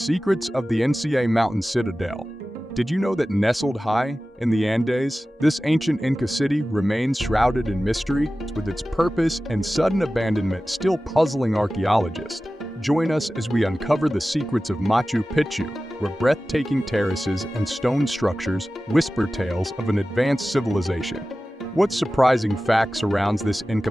Secrets of the Inca Mountain Citadel. Did you know that nestled high in the Andes, this ancient Inca city remains shrouded in mystery, with its purpose and sudden abandonment still puzzling archaeologists? Join us as we uncover the secrets of Machu Picchu, where breathtaking terraces and stone structures whisper tales of an advanced civilization. What surprising fact surrounds this Inca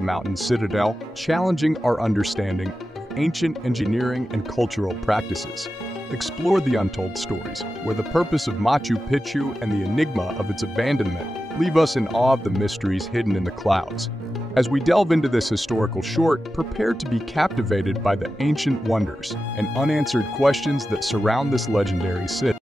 mountain citadel, challenging our understanding of ancient engineering and cultural practices? Explore the untold stories, where the purpose of Machu Picchu and the enigma of its abandonment leave us in awe of the mysteries hidden in the clouds. As we delve into this historical short, prepare to be captivated by the ancient wonders and unanswered questions that surround this legendary city.